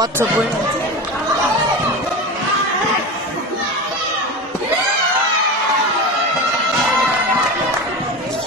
what a brilliant.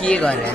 이해가 안 해.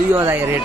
이거 나 이래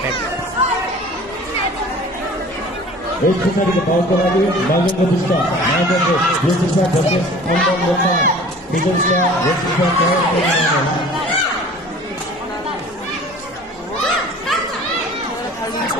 그 자리가 발전하고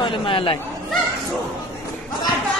आइदिएर चाहिँ हाम्रो काट्छ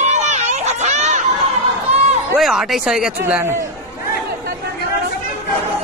यो दाइले कति पोइन्ट छ।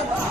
हेर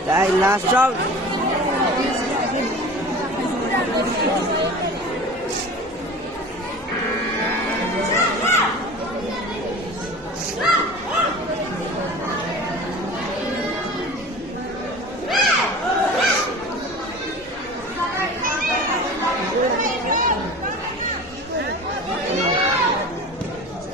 त भाइ रेडको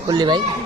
ब्लूको ओ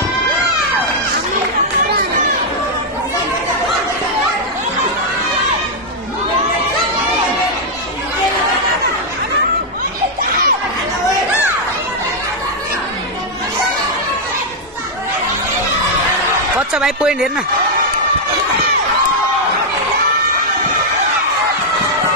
पोइन्ट हेर्न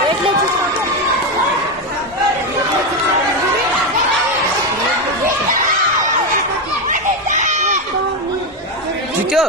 रेडले जित्यो